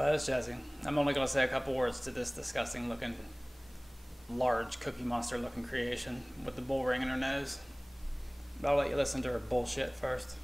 Well, that's jazzy. I'm only going to say a couple words to this disgusting looking, large Cookie Monster looking creation with the bull ring in her nose. But I'll let you listen to her bullshit first.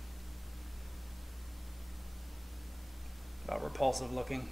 About repulsive looking.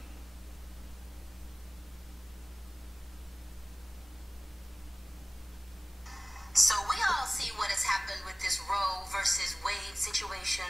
So we all see what has happened with this Roe versus Wade situation.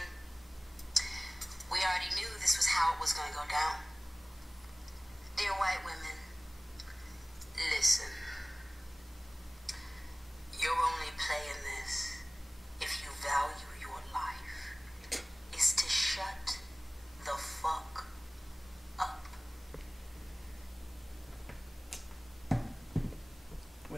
We already knew this was how it was going to go down.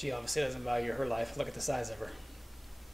she obviously doesn't value her life. Look at the size of her.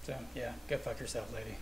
So yeah, go fuck yourself, lady.